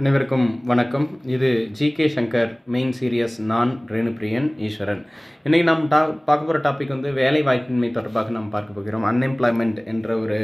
அனைவருக்கும் வணக்கம். இது ஜிகே சங்கர் மெயின் சீரியஸ் நான் ரேணுபிரியன் ஈஸ்வரன். இன்றைக்கி நாம் டா பார்க்க போகிற டாபிக் வந்து வேலை வாய்ப்பின்மை தொடர்பாக நாம் பார்க்க போகிறோம். அன்எம்ப்ளாய்மெண்ட் என்ற ஒரு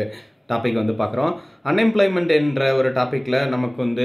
டாபிக் வந்து பார்க்குறோம். அன்எம்ப்ளாய்மெண்ட் என்ற ஒரு டாப்பிக்கில் நமக்கு வந்து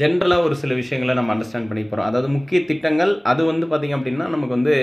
ஜென்ரலாக ஒரு சில விஷயங்களை நம்ம அண்டர்ஸ்டாண்ட் பண்ணி போகிறோம் அதாவது முக்கிய திட்டங்கள் அது வந்து பார்த்திங்க அப்படின்னா நமக்கு வந்து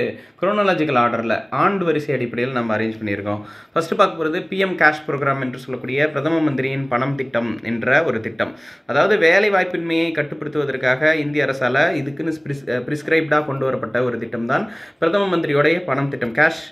குரோனாலஜிக்கல் ஆர்டரில் ஆண்டு வரிசை அடிப்படையில் நம்ம அரேஞ்ச் பண்ணியிருக்கோம். ஃபஸ்ட்டு பார்க்க போகிறது பிஎம் கேஷ் ப்ரோக்ராம் என்று சொல்லக்கூடிய பிரதம மந்திரியின் பணம் திட்டம் என்ற ஒரு திட்டம். அதாவது வேலை வாய்ப்பின்மையை கட்டுப்படுத்துவதற்காக இந்திய அரசால் இதுக்குன்னு ப்ரிஸ் ப்ரிஸ்கிரைப்டாக கொண்டு வரப்பட்ட ஒரு திட்டம் தான் பிரதம மந்திரியோடைய பணம் திட்டம். கேஷ்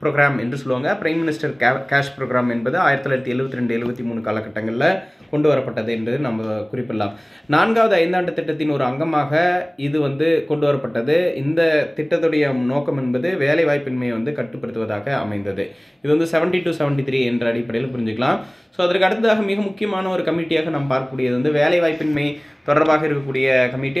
ப்ரோக்ராம் என்று சொல்லுவாங்க. பிரைம் மினிஸ்டர் கே கேஷ் ப்ரோக்ராம் என்பது ஆயிரத்தி தொள்ளாயிரத்தி எழுபத்தி ரெண்டு எழுபத்தி மூணு காலகட்டங்களில் கொண்டு வரப்பட்டது என்று நம்ம குறிப்பிடலாம். நான்காவது ஐந்தாண்டு திட்டத்தின் ஒரு அங்கமாக இது வந்து கொண்டு வரப்பட்டது. இந்த திட்டத்துடைய நோக்கம் என்பது வேலை வாய்ப்பின்மையை வந்து கட்டுப்படுத்துவதாக அமைந்தது. இது வந்து செவன்டி டு செவன்டி த்ரீ என்ற அடிப்படையில் புரிஞ்சுக்கலாம். ஸோ அதற்கு அடுத்ததாக மிக முக்கியமான ஒரு கமிட்டியாக நாம் பார்க்கக்கூடியது வந்து வேலைவாய்ப்பின்மை தொடர்பாக இருக்கக்கூடிய கமிட்டி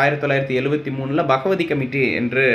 ஆயிரத்தி தொள்ளாயிரத்தி எழுபத்தி மூணில் பகவதி கமிட்டி என்று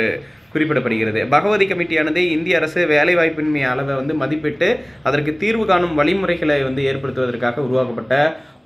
குறிப்பிடப்படுகிறது. பகவதி கமிட்டியானது இந்திய அரசு வேலைவாய்ப்பின்மை அளவை வந்து மதிப்பிட்டு அதற்கு தீர்வு காணும் வழிமுறைகளை வந்து ஏற்படுத்துவதற்காக உருவாக்கப்பட்ட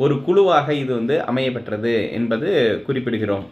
ஒரு குழுவாக இது வந்து அமையப்பெற்றது என்பது குறிப்பிடுகிறோம்.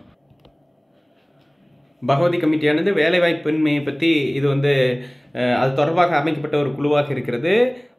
பகவதி கமிட்டியானது வேலைவாய்ப்பின்மையை பற்றி இது வந்து அது தொடர்பாக அமைக்கப்பட்ட ஒரு குழுவாக இருக்கிறது.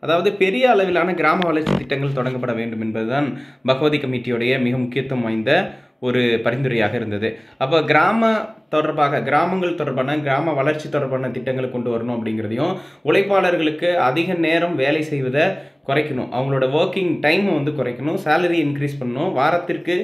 அதாவது பெரிய அளவிலான கிராம வளர்ச்சி திட்டங்கள் தொடங்கப்பட வேண்டும் என்பதுதான் பகவதி கமிட்டியுடைய மிக முக்கியத்துவம் வாய்ந்த ஒரு பரிந்துரையாக இருந்தது. அப்போ கிராம தொடர்பாக கிராமங்கள் தொடர்பான கிராம வளர்ச்சி தொடர்பான திட்டங்களை கொண்டு வரணும் அப்படிங்கிறதையும் உழைப்பாளர்களுக்கு அதிக நேரம் வேலை செய்வதை குறைக்கணும். அவங்களோட ஒர்க்கிங் டைமை வந்து குறைக்கணும். சேலரி இன்க்ரீஸ் பண்ணணும். வாரத்திற்கு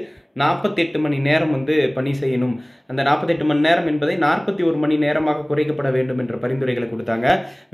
நாற்பத்தெட்டு மணி நேரம் வந்து பணி செய்யணும். அந்த நாற்பத்தெட்டு மணி நேரம் என்பதை நாற்பத்தி ஒரு மணி நேரமாக குறைக்கப்பட வேண்டும் என்ற பரிந்துரைகளை கொடுத்தாங்க.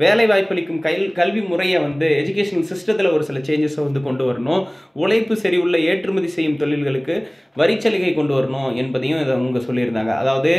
வேலை வாய்ப்பளிக்கும் கல் கல்வி முறையை வந்து எஜுகேஷனல் சிஸ்டத்தில் ஒரு சில சேஞ்சஸை வந்து கொண்டு வரணும். உழைப்பு சரி உள்ள ஏற்றுமதி செய்யும் தொழில்களுக்கு வரிச்சலுகை கொண்டு வரணும் என்பதையும் இதை அவங்க சொல்லியிருந்தாங்க. அதாவது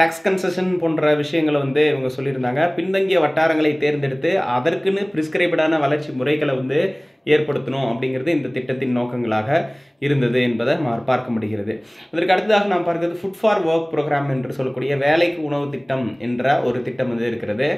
டாக்ஸ் கன்செஷன் போன்ற விஷயங்களை வந்து இவங்க சொல்லியிருந்தாங்க. பின்தங்கிய வட்டாரங்களை தேர்ந்தெடுத்து அதற்குன்னு பிரிஸ்கிரைபடான வளர்ச்சி முறைகளை வந்து ஏற்படுத்தணும் அப்படிங்கிறது இந்த திட்டத்தின் நோக்கங்களாக இருந்தது என்பதை பார்க்க முடிகிறது. அதற்கு அடுத்ததாக நாம் பார்க்கிறது ஃபுட் ஃபார் ஒர்க் ப்ரோக்ராம் என்று சொல்லக்கூடிய வேலைக்கு உணவு திட்டம் என்ற ஒரு திட்டம் வந்து இருக்கிறது.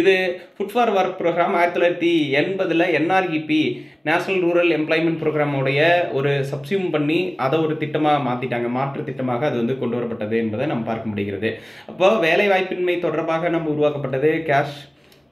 இது ஃபுட் ஃபார் ஒர்க் ப்ரோக்ராம் ஆயிரத்தி தொள்ளாயிரத்தி எண்பதில் என்ஆர்இபி நேஷனல் ரூரல் எம்ப்ளாய்மெண்ட் ப்ரோக்ராமுடைய ஒரு சப்சியூம் பண்ணி அதை ஒரு திட்டமாக மாற்றிட்டாங்க மாற்று திட்டமாக அது வந்து கொண்டு வரப்பட்டது என்பதை நம்ம பார்க்க முடிகிறது. அப்போ வேலை வாய்ப்பின்மை தொடர்பாக நம்ம உருவாக்கப்பட்டது கேஷ்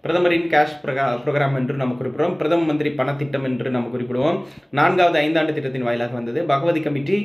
பிரதமரின் கேஷ் பிரகா ப்ரோக்ராம் என்று நம்ம குறிப்பிடுவோம் பிரதம மந்திரி பணத்திட்டம் என்று நம்ம குறிப்பிடுவோம். நான்காவது ஐந்தாண்டு திட்டத்தின் வாயிலாக வந்தது. பகவதி கமிட்டி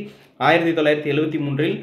ஆயிரத்தி தொள்ளாயிரத்தி எழுபத்தி மூன்றில்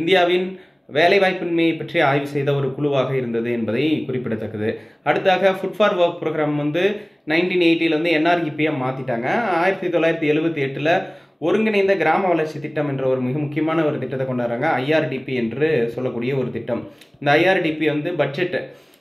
இந்தியாவின் வேலைவாய்ப்பின்மையை பற்றி ஆய்வு செய்த ஒரு குழுவாக இருந்தது என்பதை குறிப்பிடத்தக்கது. அடுத்தாக ஃபுட் ஃபார் ஒர்க் ப்ரோக்ராம் வந்து நைன்டீன் எயிட்டியில் வந்து என்ஆர்இபியாக மாற்றிட்டாங்க ஆயிரத்தி தொள்ளாயிரத்தி எழுபத்தி எட்டில் ஒருங்கிணைந்த கிராம வளர்ச்சி திட்டம் என்ற ஒரு மிக முக்கியமான ஒரு திட்டத்தை கொண்டாடுறாங்க. ஐஆர்டிபி என்று சொல்லக்கூடிய ஒரு திட்டம். இந்த ஐஆர்டிபி வந்து budget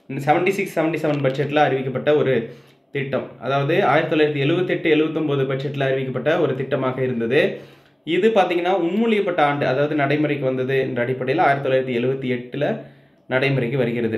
seventy six seventy seven பட்ஜெட்டில் அறிவிக்கப்பட்ட ஒரு திட்டம். அதாவது ஆயிரத்தி தொள்ளாயிரத்தி எழுபத்தெட்டு எழுபத்தொம்போது பட்ஜெட்டில் அறிவிக்கப்பட்ட ஒரு திட்டமாக இருந்தது. இது பார்த்திங்கன்னா உண்மொழியப்பட்ட ஆண்டு அதாவது நடைமுறைக்கு வந்தது என்ற அடிப்படையில் ஆயிரத்தி தொள்ளாயிரத்தி எழுபத்தி எட்டில் நடைமுறைக்கு வருகிறது.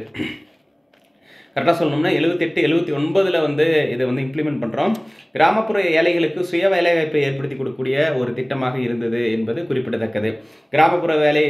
கரெக்டாக சொல்லணும்னா எழுபத்தெட்டு எழுபத்தி ஒன்பதில் வந்து இதை வந்து இம்ப்ளிமெண்ட் பண்ணுறோம் கிராமப்புற ஏழைகளுக்கு சுய வேலைவாய்ப்பை ஏற்படுத்தி கொடுக்கக்கூடிய ஒரு திட்டமாக இருந்தது என்பது குறிப்பிடத்தக்கது. கிராமப்புற வேலை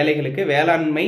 ஏழைகளுக்கு வேளாண்மை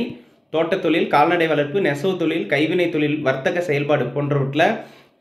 தோட்டத்தொழில் கால்நடை வளர்ப்பு நெசவு தொழில் கைவினை தொழில் வர்த்தக செயல்பாடு போன்றவற்றில்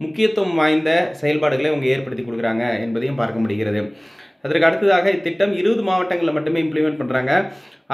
முக்கியத்துவம் வாய்ந்த செயல்பாடுகளை அவங்க ஏற்படுத்தி கொடுக்குறாங்க என்பதையும் பார்க்க முடிகிறது. அதற்கு அடுத்ததாக இத்திட்டம் இருபது மாவட்டங்களில் மட்டுமே இம்ப்ளிமெண்ட் பண்ணுறாங்க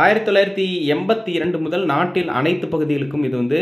ஆயிரத்தி தொள்ளாயிரத்தி எண்பத்தி இரண்டு முதல் நாட்டில் அனைத்து பகுதிகளுக்கும் இது வந்து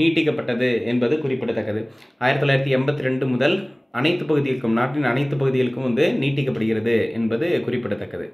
நீட்டிக்கப்பட்டது என்பது குறிப்பிடத்தக்கது. ஆயிரத்தி தொள்ளாயிரத்தி எண்பத்தி ரெண்டு முதல் அனைத்து பகுதிகளுக்கும் நாட்டின் அனைத்து பகுதிகளுக்கும் வந்து நீட்டிக்கப்படுகிறது என்பது குறிப்பிடத்தக்கது.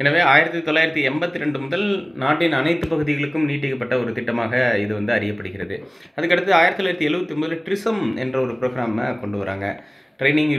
எனவே ஆயிரத்தி தொள்ளாயிரத்தி எண்பத்தி ரெண்டு முதல் நாட்டின் அனைத்து பகுதிகளுக்கும் நீட்டிக்கப்பட்ட ஒரு திட்டமாக இது வந்து அறியப்படுகிறது. அதுக்கடுத்து ஆயிரத்தி தொள்ளாயிரத்தி எழுபத்தி ஒன்பதில் ட்ரிசம் என்ற ஒரு ப்ரோக்ராமை கொண்டு வராங்க. Training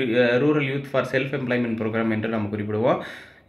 rural youth for self employment programme என்று நம்ம குறிப்பிடுவோம்.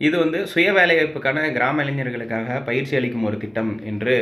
இது வந்து சுய வேலைவாய்ப்புக்கான கிராம இளைஞர்களுக்காக பயிற்சி அளிக்கும் ஒரு திட்டம் என்று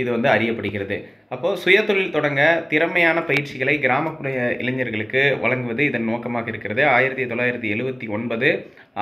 இது வந்து அறியப்படுகிறது. அப்போது சுயதொழில் தொடங்க திறமையான பயிற்சிகளை கிராமப்புற இளைஞர்களுக்கு வழங்குவது இதன் நோக்கமாக இருக்கிறது. ஆயிரத்தி தொள்ளாயிரத்தி எழுபத்தி ஒன்பது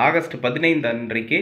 ஆகஸ்ட் பதினைந்து அன்றைக்கு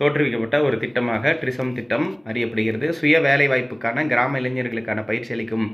தோற்றுவிக்கப்பட்ட ஒரு திட்டமாக ட்ரிசம் திட்டம் அறியப்படுகிறது. சுய வேலைவாய்ப்புக்கான கிராம இளைஞர்களுக்கான பயிற்சி அளிக்கும்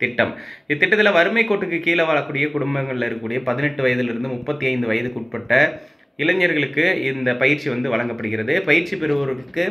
திட்டம். இத்திட்டத்தில் வறுமை கோட்டுக்கு கீழே வாழக்கூடிய குடும்பங்களில் இருக்கக்கூடிய பதினெட்டு வயதிலிருந்து முப்பத்தி ஐந்து வயதுக்கு உட்பட்ட இளைஞர்களுக்கு இந்த பயிற்சி வந்து வழங்கப்படுகிறது. பயிற்சி பெறுவோருக்கு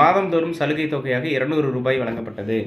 மாதந்தோறும் சலுகை தொகையாக இருநூறு ரூபாய் வழங்கப்பட்டது.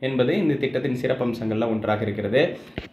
என்பது இந்த திட்டத்தின் சிறப்பம்சங்களில் ஒன்றாக இருக்கிறது.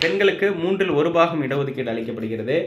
பெண்களுக்கு மூன்றில் ஒரு பாகம் இடஒதுக்கீடு அளிக்கப்படுகிறது.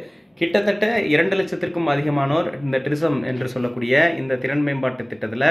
கிட்டத்தட்ட இரண்டு லட்சத்திற்கும் அதிகமானோர் இந்த ட்ரிசம் என்று சொல்லக்கூடிய இந்த திறன் மேம்பாட்டு திட்டத்தில்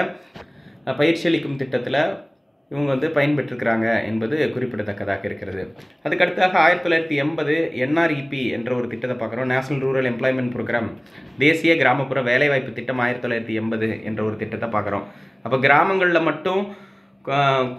பயிற்சி அளிக்கும் திட்டத்தில் இவங்க வந்து பயன்பெற்றிருக்கிறாங்க என்பது குறிப்பிடத்தக்கதாக இருக்கிறது. அதுக்கடுத்தாக ஆயிரத்தி தொள்ளாயிரத்தி எண்பது என்ஆர்இபி என்ற ஒரு திட்டத்தை பார்க்குறோம். நேஷனல் ரூரல் எம்ப்ளாய்மெண்ட் ப்ரோக்ராம் தேசிய கிராமப்புற வேலைவாய்ப்பு திட்டம் ஆயிரத்தி தொள்ளாயிரத்தி எண்பது என்ற ஒரு திட்டத்தை பார்க்குறோம். அப்போ கிராமங்களில் மட்டும்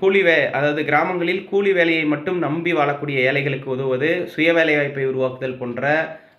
கூலி வே அதாவது கிராமங்களில் கூலி வேலையை மட்டும் நம்பி வாழக்கூடிய ஏழைகளுக்கு உதவுவது சுய வேலைவாய்ப்பை உருவாக்குதல் போன்ற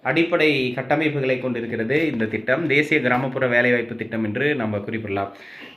அடிப்படை கட்டமைப்புகளை கொண்டிருக்கிறது இந்த திட்டம். தேசிய கிராமப்புற வேலைவாய்ப்பு திட்டம் என்று நம்ம குறிப்பிடலாம்.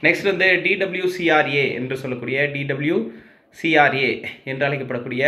நெக்ஸ்ட் வந்து டிடபிள்யூசிஆர்ஏ என்று சொல்லக்கூடிய டிடபிள்யூசிஆர்ஏ என்று அழைக்கப்படக்கூடிய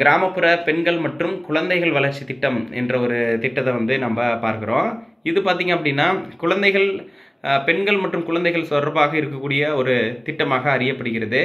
கிராமப்புற பெண்கள் மற்றும் குழந்தைகள் வளர்ச்சி திட்டம் என்ற ஒரு திட்டத்தை வந்து நம்ம பார்க்குறோம். இது பார்த்திங்க அப்படின்னா குழந்தைகள் பெண்கள் மற்றும் குழந்தைகள் தொடர்பாக இருக்கக்கூடிய ஒரு திட்டமாக அறியப்படுகிறது.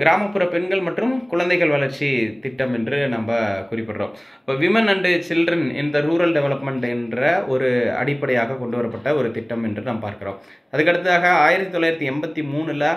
கிராமப்புற பெண்கள் மற்றும் குழந்தைகள் வளர்ச்சி திட்டம் என்று நம்ம குறிப்பிடுறோம். இப்போ விமன் அண்டு சில்ட்ரன் இந்த ரூரல் டெவலப்மெண்ட் என்ற ஒரு அடிப்படையாக கொண்டு வரப்பட்ட ஒரு திட்டம் என்று நாம் பார்க்கிறோம். அதுக்கடுத்ததாக ஆயிரத்தி தொள்ளாயிரத்தி எண்பத்தி மூணில்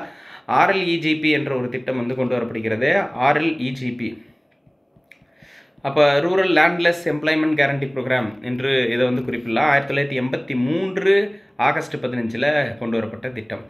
ஆர்எல்இஜிபி என்ற ஒரு திட்டம் வந்து கொண்டு வரப்படுகிறது. ஆர்எல்இஜிபி அப்போ rural landless employment guarantee programme என்று இதை வந்து குறிப்பிடலாம். ஆயிரத்தி தொள்ளாயிரத்தி எண்பத்தி மூன்று ஆகஸ்ட் பதினஞ்சில் கொண்டு வரப்பட்ட திட்டம்.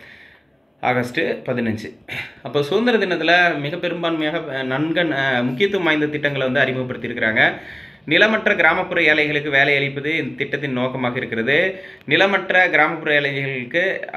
ஆகஸ்ட்டு பதினஞ்சு. அப்போ சுதந்திர தினத்தில் மிக பெரும்பான்மையாக நன்கன் முக்கியத்துவம் வாய்ந்த திட்டங்களை வந்து அறிமுகப்படுத்தியிருக்கிறாங்க. நிலமற்ற கிராமப்புற ஏழைகளுக்கு வேலை அளிப்பது இந்த திட்டத்தின் நோக்கமாக இருக்கிறது. நிலமற்ற கிராமப்புற ஏழைகளுக்கு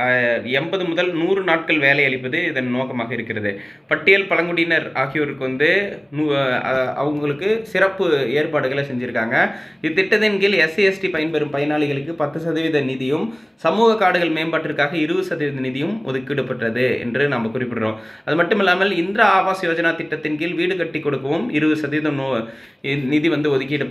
எண்பது முதல் நூறு நாட்கள் வேலை அளிப்பது இதன் நோக்கமாக இருக்கிறது. பட்டியல் பழங்குடியினர் ஆகியோருக்கு வந்து நூ- அவங்களுக்கு சிறப்பு ஏற்பாடுகளை செஞ்சுருக்காங்க. இத்திட்டத்தின் கீழ் எஸ்சி எஸ்டி பயன்பெறும் பயனாளிகளுக்கு பத்து சதவீத நிதியும் சமூக காடுகள் மேம்பாட்டிற்காக இருபது சதவீத நிதியும் ஒதுக்கிடப்பட்டது என்று நாம் குறிப்பிடுறோம். அது மட்டும் இல்லாமல் இந்திரா ஆவாஸ் யோஜனா திட்டத்தின் கீழ் வீடு கட்டி கொடுக்கவும் இருபது சதவீதம் நோ நிதி வந்து ஒதுக்கி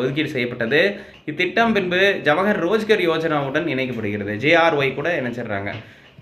ஒதுக்கீடு செய்யப்பட்டது. இத்திட்டம் பின்பு ஜவஹர் ரோஜ்கர் யோஜனாவுடன் இணைக்கப்படுகிறது. ஜேஆர்ஒய் கூட இணைச்சிடுறாங்க.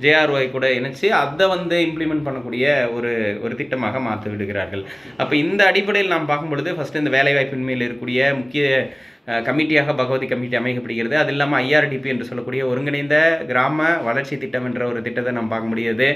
ஜேஆர்ஒய் கூட இணைச்சு அதை வந்து இம்ப்ளிமெண்ட் பண்ணக்கூடிய ஒரு ஒரு திட்டமாக மாற்றி விடுகிறார்கள். அப்போ இந்த அடிப்படையில் நாம் பார்க்கும் பொழுது ஃபஸ்ட்டு இந்த வேலைவாய்ப்பின்மையில் இருக்கக்கூடிய முக்கிய கமிட்டியாக பகவதி கமிட்டி அமைக்கப்படுகிறது. அது இல்லாமல் ஐஆர்டிபி என்று சொல்லக்கூடிய ஒருங்கிணைந்த கிராம வளர்ச்சி திட்டம் என்ற ஒரு திட்டத்தை நாம் பார்க்க முடியுது.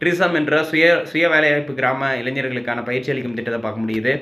ட்ரிசம் என்ற சுய சுய வேலைவாய்ப்பு கிராம இளைஞர்களுக்கான பயிற்சி அளிக்கும் திட்டத்தை பார்க்க முடியுது.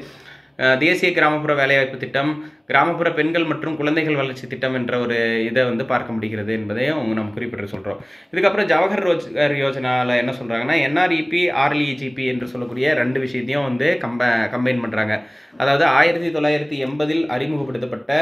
தேசிய கிராமப்புற வேலைவாய்ப்பு திட்டம் கிராமப்புற பெண்கள் மற்றும் குழந்தைகள் வளர்ச்சி திட்டம் என்ற ஒரு இதை வந்து பார்க்க முடிகிறது என்பதையும் நம்ம குறிப்பிட்டு சொல்கிறோம் இதுக்கப்புறம் ஜவஹர் ரோஜ்கர் யோஜனாவில் என்ன சொல்கிறாங்கன்னா என்ஆர்இபி ஆர்எல்இஜிபி என்று சொல்லக்கூடிய ரெண்டு விஷயத்தையும் வந்து கம்ப கம்பைன் பண்ணுறாங்க அதாவது ஆயிரத்தி தொள்ளாயிரத்தி எண்பதில் அறிமுகப்படுத்தப்பட்ட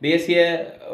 தேசிய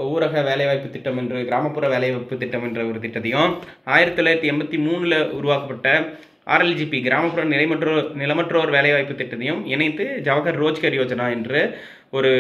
ஊரக வேலைவாய்ப்பு திட்டம் என்று கிராமப்புற வேலைவாய்ப்பு திட்டம் என்ற ஒரு திட்டத்தையும் ஆயிரத்தி தொள்ளாயிரத்தி எண்பத்தி மூணில் உருவாக்கப்பட்ட ஆர்எல்ஜிபி கிராமப்புற நிலைமற்றோர் நிலமற்றோர் வேலைவாய்ப்பு திட்டத்தையும் இணைத்து ஜவஹர் ரோஜ்கர் யோஜனா என்று ஒரு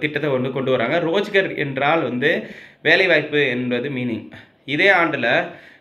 திட்டத்தை ஒன்று கொண்டு வராங்க. ரோஜ்கர் என்றால் வந்து வேலைவாய்ப்பு என்பது மீனிங் இதே ஆண்டில்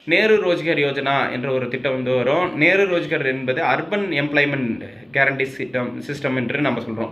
நேரு ரோஜ்கர் யோஜனா என்ற ஒரு திட்டம் வந்து வரும். நேரு ரோஜ்கர் என்பது urban employment guarantee system system என்று நம்ம சொல்கிறோம்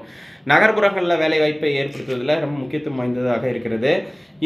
நகர்ப்புறங்களில் வேலைவாய்ப்பை ஏற்படுத்துவதில் ரொம்ப முக்கியத்துவம் வாய்ந்ததாக இருக்கிறது.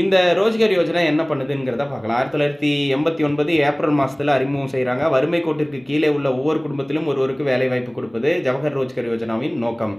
இந்த ரோஜ்கர் யோஜனா என்ன பண்ணுதுங்கிறத பார்க்கலாம். ஆயிரத்தி தொள்ளாயிரத்தி எண்பத்தி ஒன்பது ஏப்ரல் மாதத்தில் அறிமுகம் செய்கிறாங்க வறுமை கோட்டிற்கு கீழே உள்ள ஒவ்வொரு குடும்பத்திலும் ஒருவருக்கு வேலைவாய்ப்பு கொடுப்பது ஜவஹர் ரோஜ்கர் யோஜனாவின் நோக்கம்.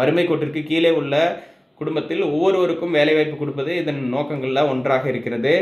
வறுமை கோட்டிற்கு கீழே உள்ள குடும்பத்தில் ஒவ்வொருவருக்கும் வேலைவாய்ப்பு கொடுப்பது இதன் நோக்கங்களில் ஒன்றாக இருக்கிறது.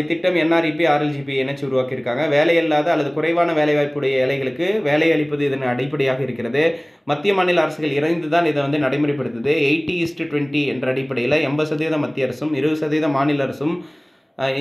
இத்திட்டம் என்ஆர்இபி ஆர்எல்ஜிபி இணைச்சு உருவாக்கியிருக்காங்க. வேலையில்லாத அல்லது குறைவான வேலைவாய்ப்புடைய ஏழைகளுக்கு வேலை அளிப்பது இதன் அடிப்படையாக இருக்கிறது. மத்திய மாநில அரசுகள் இணைந்து தான் இதை வந்து நடைமுறைப்படுத்துது. எயிட்டி இஸ்டு டுவெண்ட்டி என்ற அடிப்படையில் எண்பது சதவீதம் மத்திய அரசும் இருபது சதவீதம் மாநில அரசும்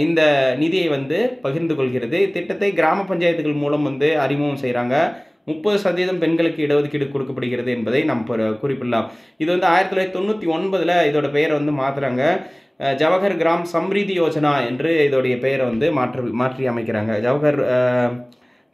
இந்த நிதியை வந்து பகிர்ந்து கொள்கிறது. திட்டத்தை கிராம பஞ்சாயத்துகள் மூலம் வந்து அறிமுகம் செய்கிறாங்க முப்பது சதவீதம் பெண்களுக்கு இடஒதுக்கீடு கொடுக்கப்படுகிறது என்பதை நம்ம குறிப்பிடலாம். இது வந்து ஆயிரத்தி தொள்ளாயிரத்தி தொண்ணூற்றி ஒன்பதில் இதோட பெயரை வந்து மாற்றுறாங்க ஜவஹர் கிராம் சம்ரிதி யோஜனா என்று இதோடைய பெயரை வந்து மாற்றி மாற்றி அமைக்கிறாங்க. ஜவஹர்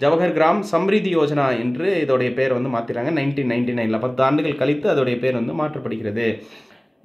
ஜவஹர் கிராம் சம்ரிதி யோஜனா என்று இதோடைய பெயர் வந்து மாற்றிறாங்க நைன்டீன் நைன்டி நைனில் பத்து ஆண்டுகள் கழித்து அதோடைய பேர் வந்து மாற்றப்படுகிறது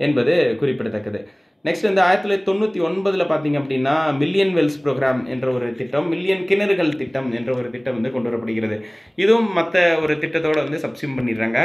என்பது குறிப்பிடத்தக்கது. நெக்ஸ்ட் வந்து ஆயிரத்தி தொள்ளாயிரத்தி தொண்ணூற்றி ஒன்பதில் பார்த்தீங்க அப்படின்னா மில்லியன் வெல்ஸ் ப்ரோக்ராம் என்ற ஒரு திட்டம் மில்லியன் கிணறுகள் திட்டம் என்ற ஒரு திட்டம் வந்து கொண்டு வரப்படுகிறது. இதுவும் மற்ற ஒரு திட்டத்தோட வந்து சப்சியூம் பண்ணிடுறாங்க.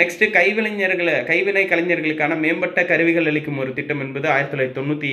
நெக்ஸ்ட்டு கைவிளைஞர்களை கைவினை கலைஞர்களுக்கான மேம்பட்ட கருவிகள் அளிக்கும் ஒரு திட்டம் என்பது ஆயிரத்தி தொள்ளாயிரத்தி தொண்ணூற்றி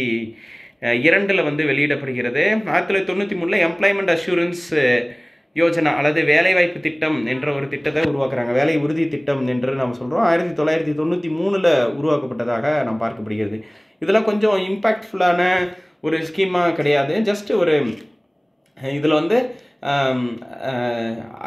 இரண்டில் வந்து வெளியிடப்படுகிறது. ஆயிரத்தி தொள்ளாயிரத்தி தொண்ணூற்றி மூணில் எம்ப்ளாய்மெண்ட் அஷூரன்ஸ் யோஜனா அல்லது வேலைவாய்ப்பு திட்டம் என்ற ஒரு திட்டத்தை உருவாக்குறாங்க. வேலை உறுதி திட்டம் என்று நம்ம சொல்கிறோம் ஆயிரத்தி தொள்ளாயிரத்தி தொண்ணூற்றி மூணில் உருவாக்கப்பட்டதாக நாம் பார்க்கப்படுகிறது. இதெல்லாம் கொஞ்சம் இம்பேக்ட்ஃபுல்லான ஒரு ஸ்கீமாக கிடையாது. ஜஸ்ட் ஒரு இதில் வந்து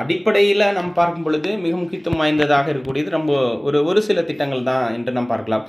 அடிப்படையில் நம்ம பார்க்கும் பொழுது மிக முக்கியத்துவம் வாய்ந்ததாக இருக்கக்கூடியது. ரொம்ப ஒரு ஒரு சில திட்டங்கள் தான் என்று நாம் பார்க்கலாம்.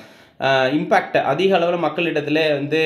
இம்பேக்ட் அதிக அளவில் மக்களிடத்தில் வந்து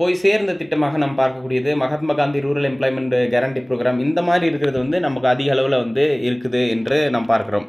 போய் சேர்ந்த திட்டமாக நம்ம பார்க்கக்கூடியது. Mahatma Gandhi rural employment guarantee programme இந்த மாதிரி இருக்கிறது வந்து நமக்கு அதிக அளவில் வந்து இருக்குது என்று நாம் பார்க்குறோம்.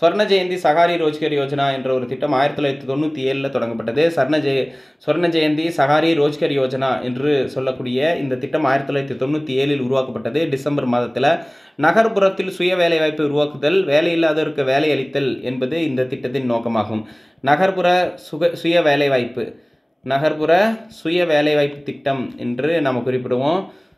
ஸ்வர்ண ஜெயந்தி சகாரி ரோஜ்கர் யோஜனா என்ற ஒரு திட்டம் ஆயிரத்தி தொள்ளாயிரத்தி தொண்ணூற்றி ஏழில் தொடங்கப்பட்டது. சர்ண ஜெய ஸ்வர்ண ஜெயந்தி சகாரி ரோஜ்கர் யோஜனா என்று சொல்லக்கூடிய இந்த திட்டம் ஆயிரத்தி தொள்ளாயிரத்தி தொண்ணூற்றி ஏழில் உருவாக்கப்பட்டது. டிசம்பர் மாதத்தில் நகர்ப்புறத்தில் சுய வேலைவாய்ப்பை உருவாக்குதல் வேலையில்லாதவருக்கு வேலை அளித்தல் என்பது இந்த திட்டத்தின் நோக்கமாகும். நகர்ப்புற சுக சுய வேலைவாய்ப்பு நகர்ப்புற சுய வேலைவாய்ப்பு திட்டம் என்று நாம் குறிப்பிடுவோம்.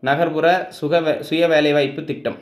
நகர்ப்புற சுக வே- சுய வேலைவாய்ப்பு திட்டம்.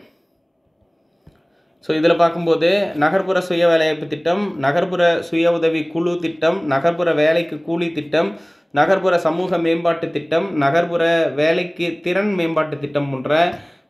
ஸோ இதில் பார்க்கும்போது நகர்ப்புற சுய வேலைவாய்ப்பு திட்டம் நகர்ப்புற சுய உதவி குழு திட்டம் நகர்ப்புற வேலைக்கு கூலி திட்டம் நகர்ப்புற சமூக மேம்பாட்டு திட்டம் நகர்ப்புற வேலைக்கு திறன் மேம்பாட்டு திட்டம் போன்ற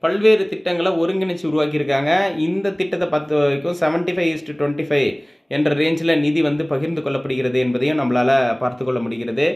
பல்வேறு திட்டங்களை ஒருங்கிணைச்சு உருவாக்கியிருக்காங்க. இந்த திட்டத்தை பத்து வரைக்கும் seventy five is to twenty five என்ற ரேஞ்சில் நிதி வந்து பகிர்ந்து கொள்ளப்படுகிறது என்பதையும் நம்மளால் பார்த்துக்கொள்ள முடிகிறது.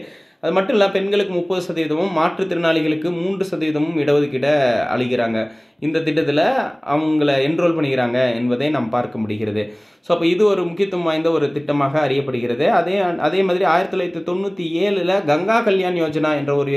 அது மட்டும் இல்லை பெண்களுக்கு முப்பது சதவீதமும் மாற்றுத்திறனாளிகளுக்கு மூன்று சதவீதமும் இடஒதுக்கீட அளிக்கிறாங்க. இந்த திட்டத்தில் அவங்கள என்ரோல் பண்ணிக்கிறாங்க என்பதை நாம் பார்க்க முடிகிறது. ஸோ அப்போ இது ஒரு முக்கியத்துவம் வாய்ந்த ஒரு திட்டமாக அறியப்படுகிறது. அதே அதே மாதிரி ஆயிரத்தி தொள்ளாயிரத்தி தொண்ணூற்றி ஏழில் கங்கா கல்யாண் யோஜனா என்ற ஒரு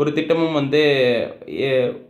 ஒரு திட்டமும் வந்து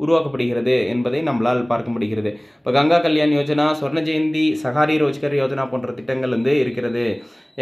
உருவாக்கப்படுகிறது என்பதை நம்மளால் பார்க்க முடிகிறது. இப்போ கங்கா கல்யாண் யோஜனா சொர்ண ஜெயந்தி சகாரி ரோஜ்கர் யோஜனா போன்ற திட்டங்கள் வந்து இருக்கிறது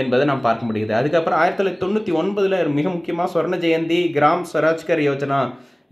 என்பதை நாம் பார்க்க முடியுது அதுக்கப்புறம் ஆயிரத்தி தொள்ளாயிரத்தி தொண்ணூற்றி ஒன்பதில் மிக முக்கியமாக சொர்ண ஜெயந்தி கிராம் ஸ்வராஜ்கர் யோஜனா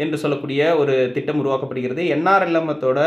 என்று சொல்லக்கூடிய ஒரு திட்டம் உருவாக்கப்படுகிறது. என்ஆர்எல்எம்மத்தோட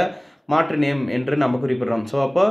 மாற்று நேம் என்று நம்ம குறிப்பிடுறோம். ஸோ அப்போ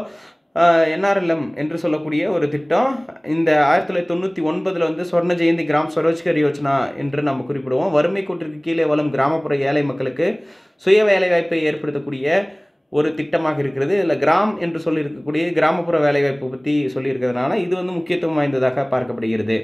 என்ஆர்எல்எம் என்று சொல்லக்கூடிய ஒரு திட்டம். இந்த ஆயிரத்தி தொள்ளாயிரத்தி தொண்ணூற்றி ஒன்பதில் வந்து சொர்ண ஜெயந்தி கிராம் ஸ்வரோஜ்கர் யோஜனா என்று நம்ம குறிப்பிடுவோம். வறுமை கூட்டிற்கு கீழே வளம் கிராமப்புற ஏழை மக்களுக்கு சுய வேலைவாய்ப்பை ஏற்படுத்தக்கூடிய ஒரு திட்டமாக இருக்கிறது. இதில் கிராம் என்று சொல்லியிருக்கக்கூடிய கிராமப்புற வேலைவாய்ப்பு பற்றி சொல்லியிருக்கிறதுனால இது வந்து முக்கியத்துவம் வாய்ந்ததாக பார்க்கப்படுகிறது.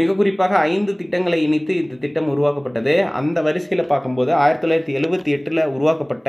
மிக குறிப்பாக ஐந்து திட்டங்களை இணைத்து இந்த திட்டம் உருவாக்கப்பட்டது. அந்த வரிசையில் பார்க்கும்போது ஆயிரத்தி தொள்ளாயிரத்தி எழுபத்தி எட்டில் உருவாக்கப்பட்ட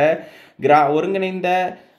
கிரா ஒருங்கிணைந்த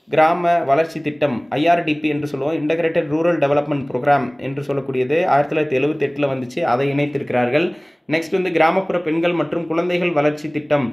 கிராம வளர்ச்சி திட்டம் ஐஆர்டிபி என்று சொல்லுவோம். இன்டகிரேட்டட் ரூரல் டெவலப்மெண்ட் ப்ரோக்ராம் என்று சொல்லக்கூடியது. ஆயிரத்தி தொள்ளாயிரத்தி எழுபத்தி எட்டில் வந்துச்சு. அதை இணைத்திருக்கிறார்கள். நெக்ஸ்ட் வந்து கிராமப்புற பெண்கள் மற்றும் குழந்தைகள் வளர்ச்சி திட்டம்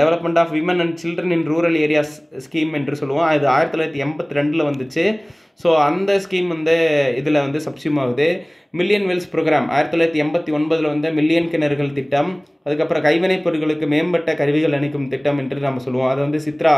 development of women and children in rural areas scheme என்று சொல்லுவோம். அது ஆயிரத்தி தொள்ளாயிரத்தி எண்பத்தி ரெண்டில் வந்துச்சு. ஸோ அந்த ஸ்கீம் வந்து இதில் வந்து சப்சியூம் ஆகுது. மில்லியன் வெல்ஸ் ப்ரோக்ராம் ஆயிரத்தி தொள்ளாயிரத்தி எண்பத்தி ஒன்பதில் வந்து மில்லியன் கிணறுகள் திட்டம். அதுக்கப்புறம் கைவினைப் பொருட்களுக்கு மேம்பட்ட கருவிகள் அளிக்கும் திட்டம் என்று நம்ம சொல்லுவோம். அது வந்து சித்ரா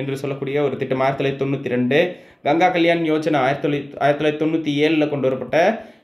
என்று சொல்லக்கூடிய ஒரு திட்டம். ஆயிரத்தி தொள்ளாயிரத்தி தொண்ணூற்றி ரெண்டு கங்கா கல்யாண் யோஜனா ஆயிரத்தி தொள்ளாயிரத்தி ஆயிரத்தி தொள்ளாயிரத்தி தொண்ணூற்றி ஏழில் கொண்டு வரப்பட்ட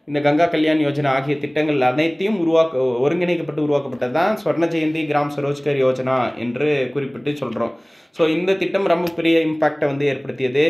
இந்த கங்கா கல்யாண் யோஜனா ஆகிய திட்டங்கள் அனைத்தையும் உருவாக்க ஒருங்கிணைக்கப்பட்டு உருவாக்கப்பட்டது தான் ஸ்வர்ண ஜெயந்தி கிராம் சரோஜ்கர் யோஜனா என்று குறிப்பிட்டு சொல்கிறோம் ஸோ இந்த திட்டம் ரொம்ப பெரிய இம்பேக்டை வந்து ஏற்படுத்தியது.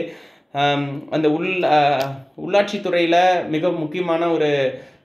அந்த உள் உள்ளாட்சித்துறையில் மிக முக்கியமான ஒரு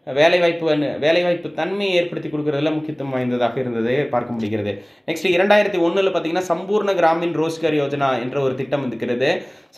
வேலைவாய்ப்பு வேலைவாய்ப்பு தன்மையை ஏற்படுத்தி கொடுக்குறதுல முக்கியத்துவம் வாய்ந்ததாக இருந்தது பார்க்க முடிகிறது. நெக்ஸ்ட் இரண்டாயிரத்தி ஒன்றில் பார்த்தீங்கன்னா சம்பூர்ண கிராமின் ரோஜ்கர் யோஜனா என்ற ஒரு திட்டம் இருக்கிறது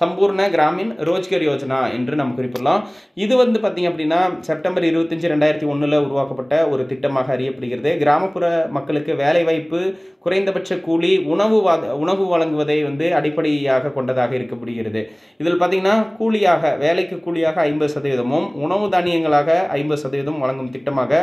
சம்பூர்ண கிராமின் ரோஜ்கர் யோஜனா என்று நம்ம குறிப்பிடலாம். இது வந்து பார்த்தீங்க அப்படின்னா செப்டம்பர் இருபத்தஞ்சு ரெண்டாயிரத்தி ஒன்றில் உருவாக்கப்பட்ட ஒரு திட்டமாக அறியப்படுகிறது. கிராமப்புற மக்களுக்கு வேலைவாய்ப்பு குறைந்தபட்ச கூலி உணவு வாத உணவு வழங்குவதை வந்து அடிப்படையாக கொண்டதாக இருக்கப்படுகிறது. இதில் பார்த்தீங்கன்னா கூலியாக வேலைக்கு கூலியாக ஐம்பது சதவீதமும் உணவு தானியங்களாக ஐம்பது சதவீதம் வழங்கும் திட்டமாக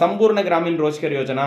சம்பூர்ண கிராமின் ரோஜ்கர் யோஜனா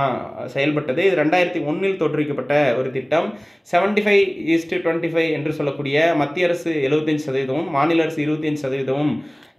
செயல்பட்டது. இது ரெண்டாயிரத்தி ஒன்றில் தோற்றுவிக்கப்பட்ட ஒரு திட்டம். Seventy five is to twenty five என்று சொல்லக்கூடிய மத்திய அரசு எழுபத்தஞ்சு சதவீதமும் மாநில அரசு இருபத்தஞ்சு சதவீதமும்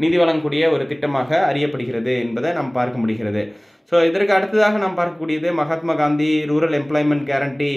நிதி வழங்கக்கூடிய ஒரு திட்டமாக அறியப்படுகிறது என்பதை நாம் பார்க்க முடிகிறது. ஸோ இதற்கு அடுத்ததாக நாம் பார்க்கக்கூடியது Mahatma Gandhi rural employment guarantee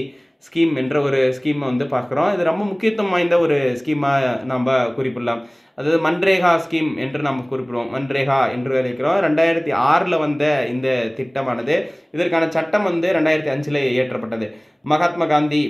scheme என்ற ஒரு ஸ்கீமை வந்து பார்க்குறோம். இது ரொம்ப முக்கியத்துவம் வாய்ந்த ஒரு ஸ்கீமாக நம்ம குறிப்பிடலாம். அதாவது மன்ரேகா ஸ்கீம் என்று நம்ம குறிப்பிடுவோம். மன்ரேகா என்று அழைக்கிறோம். ரெண்டாயிரத்தி ஆறில் வந்த இந்த திட்டமானது இதற்கான சட்டம் வந்து ரெண்டாயிரத்தி அஞ்சில் இயற்றப்பட்டது. Mahatma Gandhi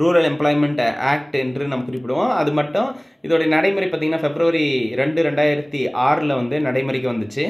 rural employment act என்று நம்ம குறிப்பிடுவோம். அது மட்டும் இதோடைய நடைமுறை பார்த்திங்கன்னா ஃபெப்ரவரி ரெண்டு ரெண்டாயிரத்தி ஆறில் வந்து நடைமுறைக்கு வந்துச்சு.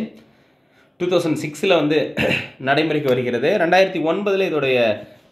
டூ தௌசண்ட் சிக்ஸில் வந்து நடைமுறைக்கு வருகிறது. ரெண்டாயிரத்தி ஒன்பதில் இதோடைய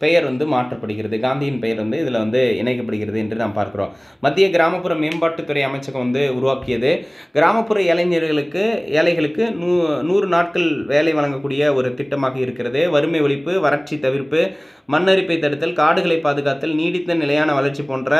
பெயர் வந்து மாற்றப்படுகிறது. காந்தியின் பெயர் வந்து இதில் வந்து இணைக்கப்படுகிறது என்று நாம் பார்க்கிறோம். மத்திய கிராமப்புற மேம்பாட்டுத்துறை அமைச்சகம் வந்து உருவாக்கியது. கிராமப்புற இளைஞர்களுக்கு ஏழைகளுக்கு நூ நூறு நாட்கள் வேலை வழங்கக்கூடிய ஒரு திட்டமாக இருக்கிறது. வறுமை ஒழிப்பு வறட்சி தவிர்ப்பு மண்ணரிப்பை தடுத்தல் காடுகளை பாதுகாத்தல் நீடித்த நிலையான வளர்ச்சி போன்ற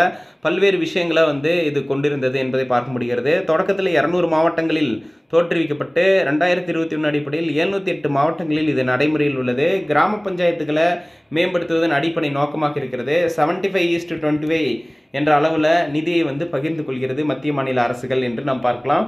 பல்வேறு விஷயங்களை வந்து இது கொண்டிருந்தது என்பதை பார்க்க முடிகிறது. தொடக்கத்தில் இரநூறு மாவட்டங்களில் தோற்றுவிக்கப்பட்டு ரெண்டாயிரத்தி இருபத்தி ஒன்று அடிப்படையில் எழுநூற்றி எட்டு மாவட்டங்களில் இது நடைமுறையில் உள்ளது. கிராம பஞ்சாயத்துகளை மேம்படுத்துவதன் அடிப்படை நோக்கமாக இருக்கிறது. Seventy five is to twenty five என்ற அளவில் நிதியை வந்து பகிர்ந்து கொள்கிறது மத்திய மாநில அரசுகள் என்று நாம் பார்க்கலாம்.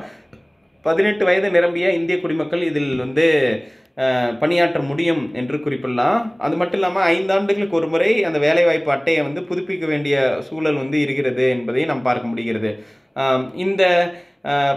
பதினெட்டு வயது நிரம்பிய இந்திய குடிமக்கள் இதில் வந்து பணியாற்ற முடியும் என்று குறிப்பிடலாம். அது மட்டும் இல்லாமல் ஐந்தாண்டுகளுக்கு ஒரு முறை அந்த வேலைவாய்ப்பு அட்டையை வந்து புதுப்பிக்க வேண்டிய சூழல் வந்து இருக்கிறது என்பதை நாம் பார்க்க முடிகிறது. இந்த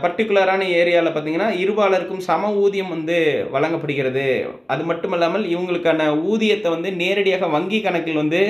பர்டிகுலரான ஏரியாவில் பார்த்தீங்கன்னா இருபாலருக்கும் சம ஊதியம் வந்து வழங்கப்படுகிறது. அது மட்டும் இல்லாமல் இவங்களுக்கான ஊதியத்தை வந்து நேரடியாக வங்கி கணக்கில் வந்து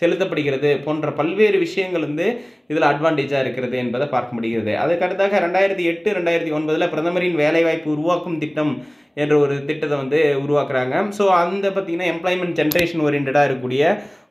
செலுத்தப்படுகிறது போன்ற பல்வேறு விஷயங்கள் வந்து இதில் அட்வான்டேஜாக இருக்கிறது என்பதை பார்க்க முடிகிறது. அதுக்கடுத்தாக ரெண்டாயிரத்தி எட்டு ரெண்டாயிரத்தி ஒன்பதில் பிரதமரின் வேலைவாய்ப்பு உருவாக்கும் திட்டம் என்ற ஒரு திட்டத்தை வந்து உருவாக்குறாங்க. ஸோ அந்த பார்த்தீங்கன்னா எம்ப்ளாய்மெண்ட் ஜென்ரேஷன் ஓரியன்டாக இருக்கக்கூடிய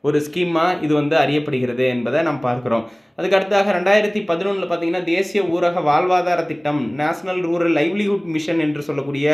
ஒரு ஸ்கீமாக இது வந்து அறியப்படுகிறது என்பதை நாம் பார்க்குறோம். அதுக்கு அடுத்தாக ரெண்டாயிரத்தி பதினொன்றில் பார்த்தீங்கன்னா தேசிய ஊரக வாழ்வாதார திட்டம் நேஷனல் ரூரல் லைவ்லிஹுட் மிஷன் என்று சொல்லக்கூடிய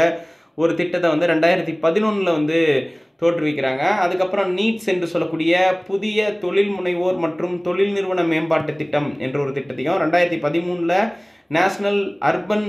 ஒரு திட்டத்தை வந்து ரெண்டாயிரத்தி பதினொன்றில் வந்து தோற்றுவிக்கிறாங்க. அதுக்கப்புறம் நீட்ஸ் என்று சொல்லக்கூடிய புதிய தொழில் முனைவோர் மற்றும் தொழில் நிறுவன மேம்பாட்டு திட்டம் என்ற ஒரு திட்டத்தையும் ரெண்டாயிரத்தி பதிமூணில் நேஷனல் அர்பன்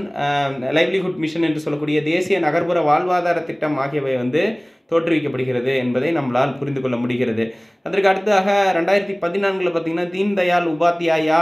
லைவ்லிஹுட் மிஷன் என்று சொல்லக்கூடிய தேசிய நகர்ப்புற வாழ்வாதார திட்டம் ஆகியவை வந்து தோற்றுவிக்கப்படுகிறது என்பதை நம்மளால் புரிந்து கொள்ள முடிகிறது. அதற்கு அடுத்ததாக ரெண்டாயிரத்தி பதினான்கில் பார்த்தீங்கன்னா தீன் தயாள் உபாத்யாயா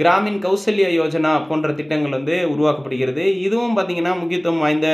கிராமின் கௌசல்யா யோஜனா போன்ற திட்டங்கள் வந்து உருவாக்கப்படுகிறது. இதுவும் பார்த்தீங்கன்னா முக்கியத்துவம் வாய்ந்த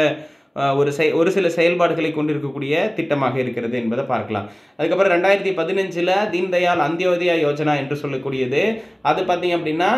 ஒரு செய் ஒரு சில செயல்பாடுகளை கொண்டிருக்கக்கூடிய திட்டமாக இருக்கிறது என்பதை பார்க்கலாம். அதுக்கப்புறம் ரெண்டாயிரத்தி பதினஞ்சில் தீன்தயாள் அந்தியோதயா யோஜனா என்று சொல்லக்கூடியது. அது பார்த்தீங்க அப்படின்னா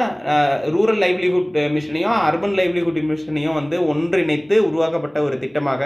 ரூரல் லைவ்லிஹுட் மிஷனையும் அர்பன் லைவ்லிஹுட் மிஷனையும் வந்து ஒன்றிணைத்து உருவாக்கப்பட்ட ஒரு திட்டமாக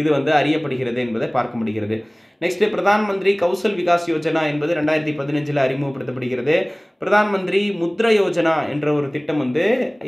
இது வந்து அறியப்படுகிறது என்பதை பார்க்க முடிகிறது. நெக்ஸ்ட் பிரதான் மந்திரி கௌசல் விகாஸ் யோஜனா என்பது ரெண்டாயிரத்தி பதினஞ்சில் அறிமுகப்படுத்தப்படுகிறது. பிரதான் மந்திரி முத்ரா யோஜனா என்ற ஒரு திட்டம் வந்து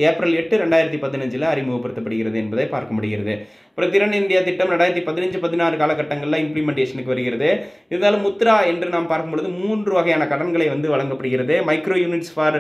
ஏப்ரல் எட்டு ரெண்டாயிரத்தி பதினஞ்சில் அறிமுகப்படுத்தப்படுகிறது என்பதை பார்க்க முடிகிறது. அப்புறம் திறன் இந்தியா திட்டம் ரெண்டாயிரத்தி பதினஞ்சு பதினாறு காலகட்டங்களில் இம்ப்ளிமெண்டேஷனுக்கு வருகிறது. இருந்தாலும் முத்ரா என்று நாம் பார்க்கும்பொழுது மூன்று வகையான கடன்களை வந்து வழங்கப்படுகிறது. மைக்ரோ யூனிட்ஸ் ஃபார்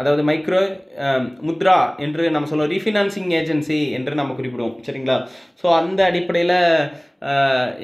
அதாவது மைக்ரோ முத்ரா என்று நம்ம சொல்லுவோம். ரீஃபினான்சிங் ஏஜென்சி என்று நம்ம குறிப்பிடுவோம். சரிங்களா? ஸோ அந்த அடிப்படையில்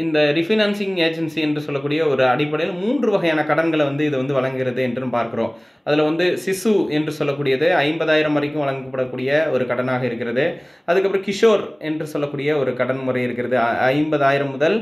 இந்த ரீஃபினான்சிங் ஏஜென்சி என்று சொல்லக்கூடிய ஒரு அடிப்படையில் மூன்று வகையான கடன்களை வந்து இது வந்து வழங்குகிறது என்று பார்க்குறோம். அதில் வந்து சிசு என்று சொல்லக்கூடியது ஐம்பதாயிரம் வரைக்கும் வழங்கப்படக்கூடிய ஒரு கடனாக இருக்கிறது. அதுக்கப்புறம் கிஷோர் என்று சொல்லக்கூடிய ஒரு கடன் முறை இருக்கிறது. ஐம்பதாயிரம் முதல்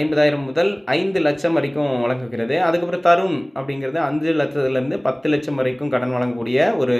ஐம்பதாயிரம் முதல் ஐந்து லட்சம் வரைக்கும் வழங்குகிறது. அதுக்கப்புறம் தருண் அப்படிங்கிறது அஞ்சு லட்சத்துலேருந்து பத்து லட்சம் வரைக்கும் கடன் வழங்கக்கூடிய ஒரு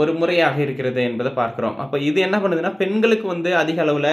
ஒரு முறையாக இருக்கிறது என்பதை பார்க்குறோம். அப்போ இது என்ன பண்ணுதுன்னா பெண்களுக்கு வந்து அதிக அளவில்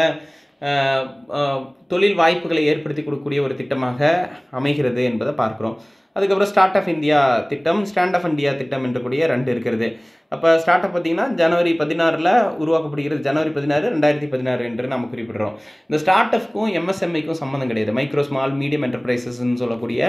தொழில் வாய்ப்புகளை ஏற்படுத்தி கொடுக்கக்கூடிய ஒரு திட்டமாக அமைகிறது என்பதை பார்க்குறோம். அதுக்கப்புறம் ஸ்டார்ட் அப் இந்தியா திட்டம் ஸ்டாண்ட் அப் இந்தியா திட்டம் என்று கூடிய ரெண்டு இருக்கிறது. அப்போ ஸ்டார்ட் அப் பார்த்தீங்கன்னா ஜனவரி பதினாறில் உருவாக்கப்படுகிறது. ஜனவரி பதினாறு ரெண்டாயிரத்தி பதினாறு என்று நம்ம குறிப்பிடுறோம். இந்த ஸ்டார்ட் அப்க்கும் எம்எஸ்எம்ஐக்கும் சம்மந்தம் கிடையாது. மைக்ரோ ஸ்மால் மீடியம் என்டர்பிரைசஸ்ன்னு சொல்லக்கூடிய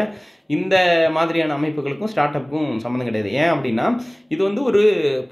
இந்த மாதிரியான அமைப்புகளுக்கும் ஸ்டார்ட் அப்புக்கும் சம்மந்தம் கிடையாது. ஏன் அப்படின்னா இது வந்து ஒரு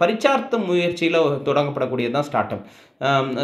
பரிச்சார்த்த முயற்சியில் தொடங்கப்படக்கூடியது தான் start up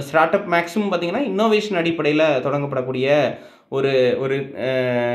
start up maximum பார்த்தீங்கன்னா இன்னோவேஷன் அடிப்படையில் தொடங்கப்படக்கூடிய ஒரு ஒரு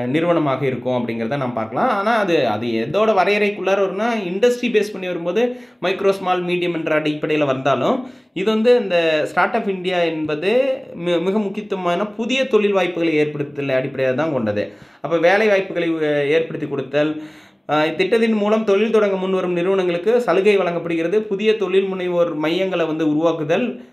நிறுவனமாக இருக்கும் அப்படிங்கிறத நாம் பார்க்கலாம். ஆனால் அது அது எதோட வரையறைக்குள்ளார வரும்னா இண்டஸ்ட்ரி பேஸ் பண்ணி வரும்போது மைக்ரோ ஸ்மால் மீடியம் என்ற அடிப்படையில் வந்தாலும் இது வந்து இந்த ஸ்டார்ட் அப் இந்தியா என்பது மி- மிக முக்கியத்துவமான புதிய தொழில் வாய்ப்புகளை ஏற்படுத்தல அடிப்படையாக தான் கொண்டது. அப்போ வேலை வாய்ப்புகளை ஏற்படுத்தி கொடுத்தல் இத்திட்டத்தின் மூலம் தொழில் தொடங்க முன்வரும் நிறுவனங்களுக்கு சலுகை வழங்கப்படுகிறது. புதிய தொழில் முனைவோர் மையங்களை வந்து உருவாக்குதல்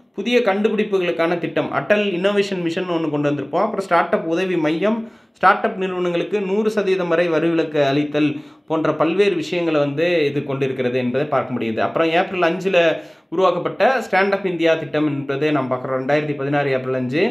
புதிய கண்டுபிடிப்புகளுக்கான திட்டம். அட்டல் இன்னோவேஷன் மிஷன் ஒன்று கொண்டு வந்திருப்போம். அப்புறம் ஸ்டார்ட் அப் உதவி மையம். ஸ்டார்ட் அப் நிறுவனங்களுக்கு நூறு சதவீதம் வரை வரிவிலக்கு அளித்தல் போன்ற பல்வேறு விஷயங்களை வந்து இது கொண்டிருக்கிறது என்பதை பார்க்க முடியுது. அப்புறம் ஏப்ரல் அஞ்சில் உருவாக்கப்பட்ட ஸ்டாண்ட் அப் இந்தியா திட்டம் என்பதை நாம் பார்க்குறோம். ரெண்டாயிரத்தி பதினாறு ஏப்ரல் அஞ்சு.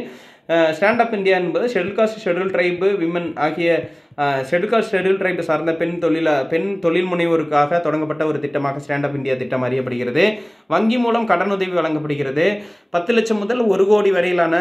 ஸ்டாண்ட் அப் இந்தியா என்பது schedule caste schedule tribe women ஆகிய ஷெட்யூல் காஸ்ட் ஷெட்யூல் ட்ரைபை சார்ந்த பெண் தொழில பெண் தொழில் முனைவோருக்காக தொடங்கப்பட்ட ஒரு திட்டமாக ஸ்டாண்ட் அப் இந்தியா திட்டம் அறியப்படுகிறது. வங்கி மூலம் கடனுதவி வழங்கப்படுகிறது. பத்து லட்சம் முதல் ஒரு கோடி வரையிலான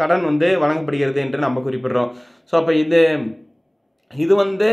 கடன் வந்து வழங்கப்படுகிறது என்று நம்ம குறிப்பிடுறோம். ஸோ அப்போ இது இது வந்து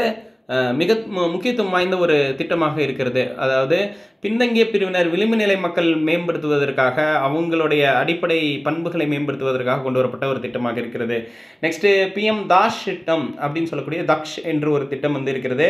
மிக முக்கியத்துவம் வாய்ந்த ஒரு திட்டமாக இருக்கிறது. அதாவது பின்தங்கிய பிரிவினர் விளிம்பு நிலை மக்கள் மேம்படுத்துவதற்காக அவங்களுடைய அடிப்படை பண்புகளை மேம்படுத்துவதற்காக கொண்டு வரப்பட்ட ஒரு திட்டமாக இருக்கிறது. நெக்ஸ்ட்டு பிஎம் தாஷ் திட்டம் அப்படின்னு சொல்லக்கூடிய தக்ஷ் என்று ஒரு திட்டம் வந்து இருக்கிறது.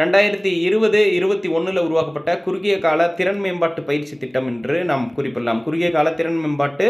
ரெண்டாயிரத்தி இருபது இருபத்தி ஒன்றில் உருவாக்கப்பட்ட குறுகிய கால திறன் மேம்பாட்டு பயிற்சி திட்டம் என்று நாம் குறிப்பிடலாம். குறுகிய கால திறன் மேம்பாட்டு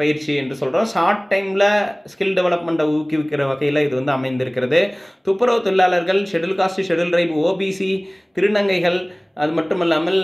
பயிற்சி என்று சொல்கிறோம் ஷார்ட் டைமில் ஸ்கில் டெவலப்மெண்ட்டை ஊக்குவிக்கிற வகையில் இது வந்து அமைந்திருக்கிறது. துப்புரவு தொழிலாளர்கள் schedule caste schedule tribe OBC திருநங்கைகள் அது மட்டுமல்லாமல்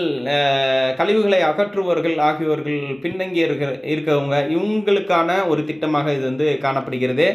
கழிவுகளை அகற்றுவர்கள் ஆகியோர்கள் பின்தங்கி இருக்க இருக்கவங்க. இவங்களுக்கான ஒரு திட்டமாக இது வந்து காணப்படுகிறது.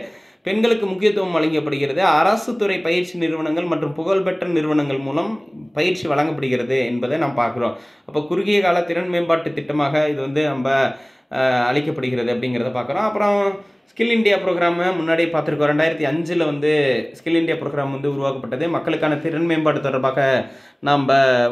பெண்களுக்கு முக்கியத்துவம் வழங்கப்படுகிறது. அரசு துறை பயிற்சி நிறுவனங்கள் மற்றும் புகழ்பெற்ற நிறுவனங்கள் மூலம் பயிற்சி வழங்கப்படுகிறது என்பதை நாம் பார்க்குறோம். அப்போ குறுகிய கால திறன் மேம்பாட்டு திட்டமாக இது வந்து நம்ம அளிக்கப்படுகிறது அப்படிங்கிறத பார்க்குறோம். அப்புறம் ஸ்கில் இந்தியா ப்ரோக்ராமை முன்னாடி பார்த்துருக்கோம். ரெண்டாயிரத்தி அஞ்சில் வந்து ஸ்கில் இந்தியா ப்ரோக்ராம் வந்து உருவாக்கப்பட்டது. மக்களுக்கான திறன் மேம்பாடு தொடர்பாக நாம்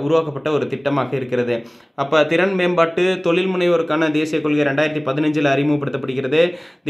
உருவாக்கப்பட்ட ஒரு திட்டமாக இருக்கிறது. அப்போ திறன் மேம்பாட்டு தொழில் முனைவோருக்கான தேசிய கொள்கை ரெண்டாயிரத்தி பதினஞ்சில் அறிமுகப்படுத்தப்படுகிறது.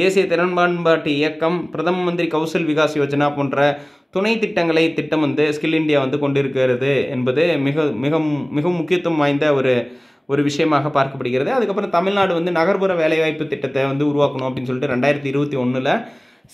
தேசிய திறன் மேம்பாட்டு இயக்கம் பிரதம மந்திரி கௌசல் விகாஸ் யோஜனா போன்ற துணை திட்டங்களை திட்டம் வந்து ஸ்கில் இந்தியா வந்து கொண்டிருக்கிறது என்பது மிக மிக மிக முக்கியத்துவம் வாய்ந்த ஒரு ஒரு விஷயமாக பார்க்கப்படுகிறது. அதுக்கப்புறம் தமிழ்நாடு வந்து நகர்ப்புற வேலைவாய்ப்பு திட்டத்தை வந்து உருவாக்கணும் அப்படின்னு சொல்லிட்டு ரெண்டாயிரத்தி இருபத்தி ஒன்றில்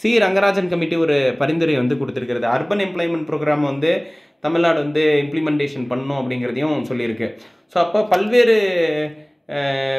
சி. ரங்கராஜன் கமிட்டி ஒரு பரிந்துரை வந்து கொடுத்துருக்கிறது. அர்பன் எம்ப்ளாய்மெண்ட் ப்ரோக்ராம் வந்து தமிழ்நாடு வந்து இம்ப்ளிமெண்டேஷன் பண்ணணும் அப்படிங்கிறதையும் சொல்லியிருக்கு. ஸோ அப்போ பல்வேறு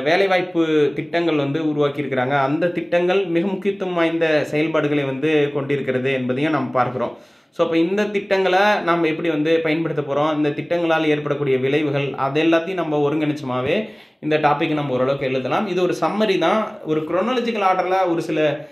வேலைவாய்ப்பு திட்டங்கள் வந்து உருவாக்கியிருக்கிறாங்க. அந்த திட்டங்கள் மிக முக்கியத்துவம் வாய்ந்த செயல்பாடுகளை வந்து கொண்டிருக்கிறது என்பதையும் நாம் பார்க்குறோம். ஸோ அப்போ இந்த திட்டங்களை நம்ம எப்படி வந்து பயன்படுத்த போகிறோம் இந்த திட்டங்களால் ஏற்படக்கூடிய விளைவுகள் அது எல்லாத்தையும் நம்ம ஒருங்கிணைச்சமாகவே இந்த டாப்பிக் நம்ம ஓரளவுக்கு எழுதலாம். இது ஒரு சம்மரி தான். ஒரு குரோனாலஜிக்கல் ஆர்டரில் ஒரு சில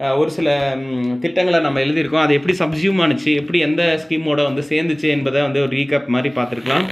ஒரு சில திட்டங்களை நம்ம எழுதியிருக்கோம். அது எப்படி சப்சியூம் ஆனுச்சு? எப்படி எந்த ஸ்கீமோட வந்து சேர்ந்துச்சு என்பதை வந்து ஒரு ரீகப் மாதிரி பார்த்துருக்கலாம்.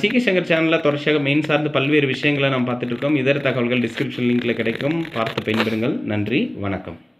ஜிகே சங்கர் சேனலில் தொடர்ச்சியாக மெயின் சார்ந்து பல்வேறு விஷயங்களை நம்ம பார்த்துட்டு இருக்கோம். இதர தகவல்கள் டிஸ்கிரிப்ஷன் லிங்கில் கிடைக்கும். பார்த்து பயன்பெறுங்கள். நன்றி. வணக்கம்.